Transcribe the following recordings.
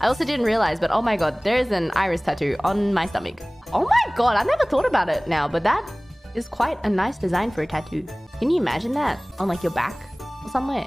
I also didn't realize, but oh my god, there's an IRyS tattoo on my stomach. Oh my god, I never thought about it now, but that is quite a nice design for a tattoo. Can you imagine that on like your back or somewhere?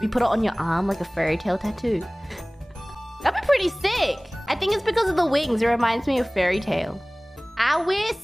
You put it on your arm like a Fairy Tail tattoo. That'd be pretty sick. I think it's because of the wings. It reminds me of Fairy Tail. Awis,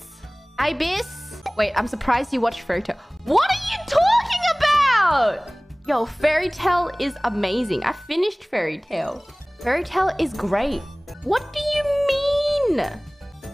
ibis. Wait, I'm surprised you watch Fairy Tail. What are you talking about? Yo, Fairy Tail is amazing. I finished Fairy Tail. Fairy Tail is great. What do you mean?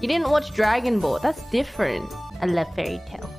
You didn't watch Dragon Ball. That's different. I love Fairy Tail.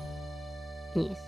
Yes.